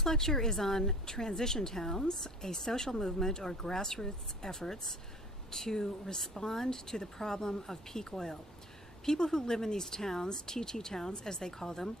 This lecture is on transition towns, a social movement or grassroots efforts to respond to the problem of peak oil. People who live in these towns, TT towns as they call them,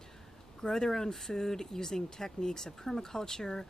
grow their own food using techniques of permaculture.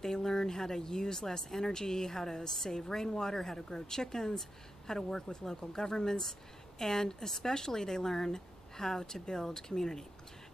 They learn how to use less energy, how to save rainwater, how to grow chickens, how to work with local governments, and especially they learn how to build community.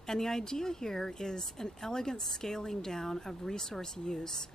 And the idea here is an elegant scaling down of resource use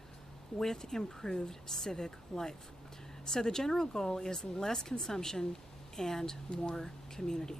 with improved civic life. So the general goal is less consumption and more community.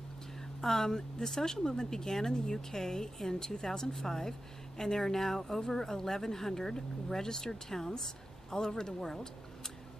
Um, the social movement began in the UK in 2005, and there are now over 1,100 registered towns all over the world.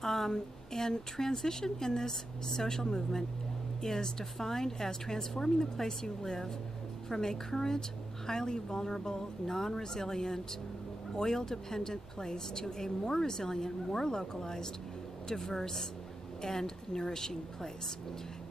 Um, and transition in this social movement is defined as transforming the place you live from a current, highly vulnerable, non resilient, oil dependent place to a more resilient, more localized, diverse, and nourishing place.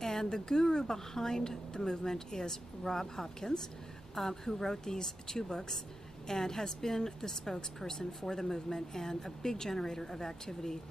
And the guru behind the movement is Rob Hopkins, um, who wrote these two books and has been the spokesperson for the movement and a big generator of activity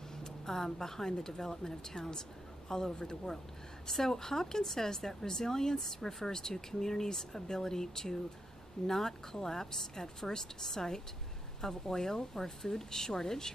um, behind the development of towns all over the world. So Hopkins says that resilience refers to communities' ability to not collapse at first sight of oil or food shortage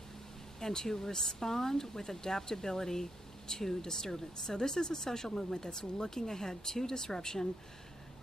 and to respond with adaptability to disturbance. So this is a social movement that's looking ahead to disruption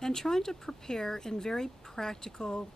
and trying to prepare in very practical,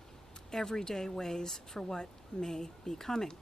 everyday ways for what may be coming.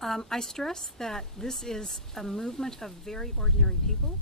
Um, I stress that this is a movement of very ordinary people.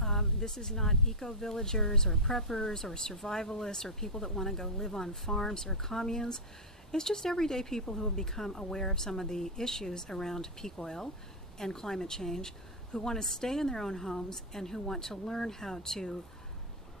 Um, this is not eco-villagers or preppers or survivalists or people that want to go live on farms or communes. It's just everyday people who have become aware of some of the issues around peak oil and climate change, who want to stay in their own homes and who want to learn how to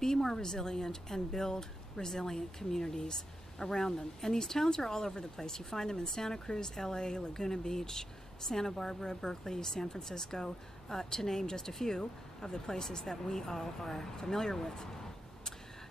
be more resilient and build resilient communities around them. And these towns are all over the place. You find them in Santa Cruz, LA, Laguna Beach, Santa Barbara, Berkeley, San Francisco, uh, to name just a few of the places that we all are familiar with.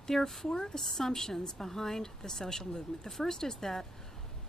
There are four assumptions behind the social movement. The first is that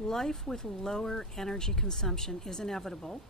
life with lower energy consumption is inevitable,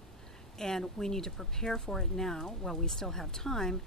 and we need to prepare for it now while we still have time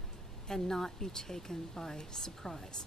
and not be taken by surprise.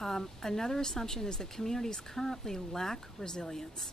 Um, another assumption is that communities currently lack resilience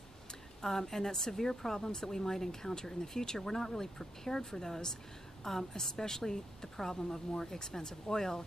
um, and that severe problems that we might encounter in the future, we're not really prepared for those, um, especially the problem of more expensive oil.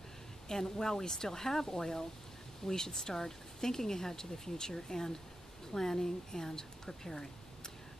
And while we still have oil, we should start thinking ahead to the future and planning and preparing.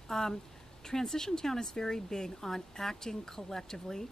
Um, Transition Town is very big on acting collectively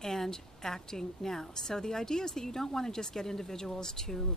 and acting now. So the idea is that you don't want to just get individuals to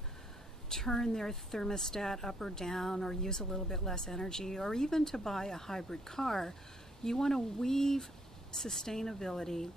turn their thermostat up or down or use a little bit less energy or even to buy a hybrid car, you want to weave sustainability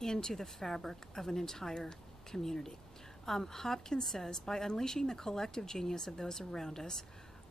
into the fabric of an entire community. Um, Hopkins says by unleashing the collective genius of those around us,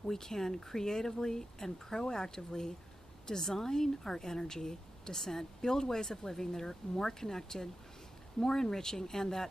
we can creatively and proactively design our energy descent, build ways of living that are more connected, more enriching, and that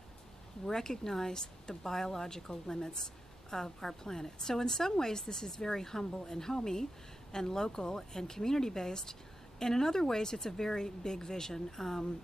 recognize the biological limits of our planet. So in some ways this is very humble and homey and local and community based and in other ways it's a very big vision um,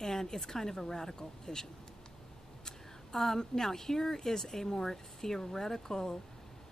and it's kind of a radical vision. Um, now here is a more theoretical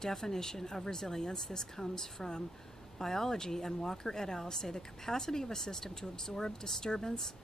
definition of resilience. This comes from biology and Walker et al. say the capacity of a system to absorb disturbance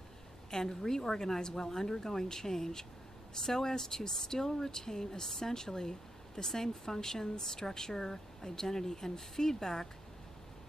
and reorganize while undergoing change so as to still retain essentially the same functions, structure, identity, and feedback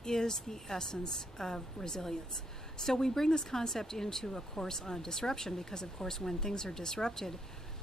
is the essence of resilience. So we bring this concept into a course on disruption because, of course, when things are disrupted,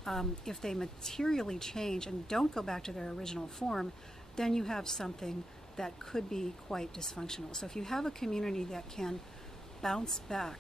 um, if they materially change and don't go back to their original form, then you have something that could be quite dysfunctional. So if you have a community that can bounce back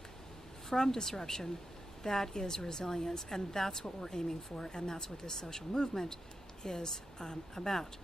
from disruption, that is resilience, and that's what we're aiming for, and that's what this social movement is um, about.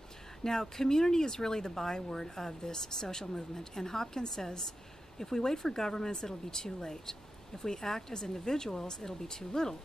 Now, community is really the byword of this social movement, and Hopkins says if we wait for governments, it'll be too late. If we act as individuals, it'll be too little.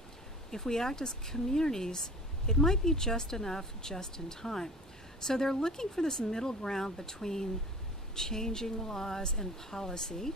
If we act as communities, it might be just enough just in time. So they're looking for this middle ground between changing laws and policy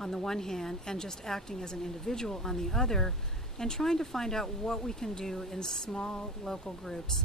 on the one hand and just acting as an individual on the other and trying to find out what we can do in small local groups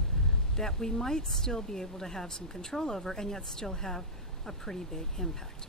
that we might still be able to have some control over and yet still have a pretty big impact.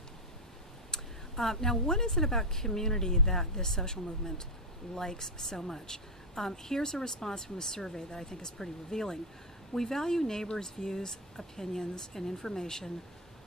Uh, now, what is it about community that this social movement likes so much? Um, here's a response from a survey that I think is pretty revealing. We value neighbors' views, opinions, and information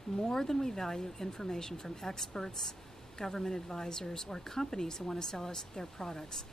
more than we value information from experts, government advisors, or companies who want to sell us their products.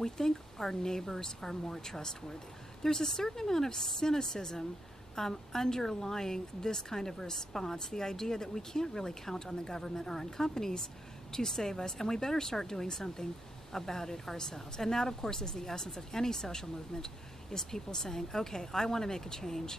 We think our neighbors are more trustworthy. There's a certain amount of cynicism um, underlying this kind of response the idea that we can't really count on the government or on companies to save us, and we better start doing something about it ourselves. And that, of course, is the essence of any social movement, is people saying, okay, I want to make a change.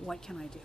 What can I do?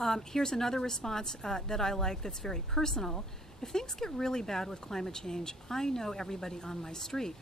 Um, here's another response uh, that I like that's very personal. If things get really bad with climate change, I know everybody on my street.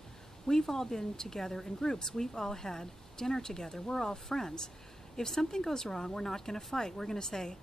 We've all been together in groups. We've all had dinner together. We're all friends. If something goes wrong, we're not going to fight. We're going to say,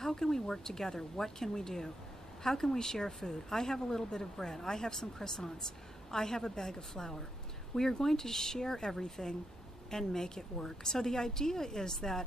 how can we work together? What can we do? How can we share food? I have a little bit of bread. I have some croissants. I have a bag of flour. We are going to share everything and make it work. So the idea is that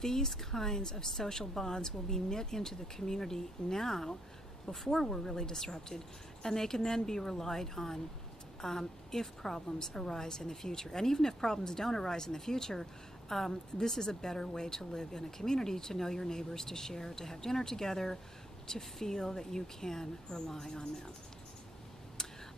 these kinds of social bonds will be knit into the community now before we're really disrupted, and they can then be relied on um, if problems arise in the future. And even if problems don't arise in the future, um, this is a better way to live in a community, to know your neighbors, to share, to have dinner together, to feel that you can rely on them.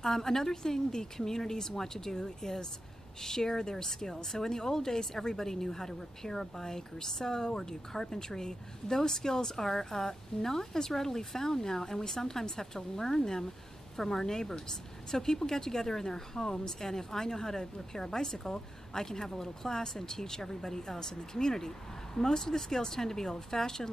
Um, another thing the communities want to do is share their skills. So in the old days, everybody knew how to repair a bike or sew or do carpentry. Those skills are uh, not as readily found now, and we sometimes have to learn them from our neighbors. So people get together in their homes, and if I know how to repair a bicycle, I can have a little class and teach everybody else in the community. Most of the skills tend to be old fashioned,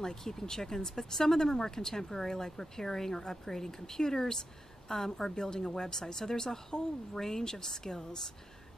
like keeping chickens, but some of them are more contemporary, like repairing or upgrading computers um, or building a website. So there's a whole range of skills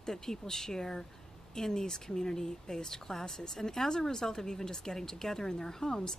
that people share in these community based classes. And as a result of even just getting together in their homes,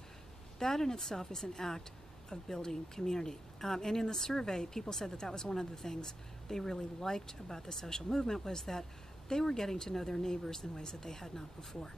that in itself is an act of building community. Um, and in the survey, people said that that was one of the things they really liked about the social movement was that they were getting to know their neighbors in ways that they had not before.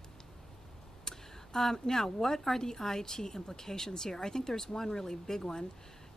Um, now, what are the IT implications here? I think there's one really big one,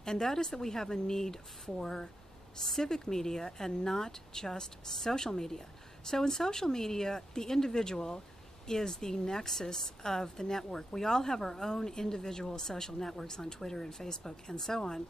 and that is that we have a need for civic media and not just social media. So in social media, the individual is the nexus of the network. We all have our own individual social networks on Twitter and Facebook and so on.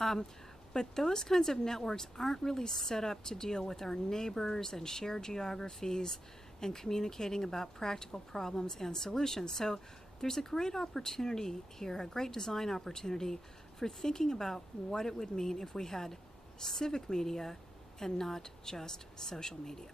Um, but those kinds of networks aren't really set up to deal with our neighbors and share geographies and communicating about practical problems and solutions. So there's a great opportunity here, a great design opportunity for thinking about what it would mean if we had civic media and not just social media.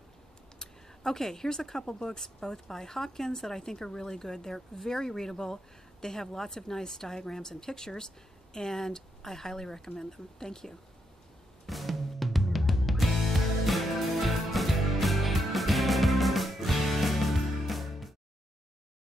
Okay, here's a couple books, both by Hopkins, that I think are really good. They're very readable. They have lots of nice diagrams and pictures, and I highly recommend them. Thank you.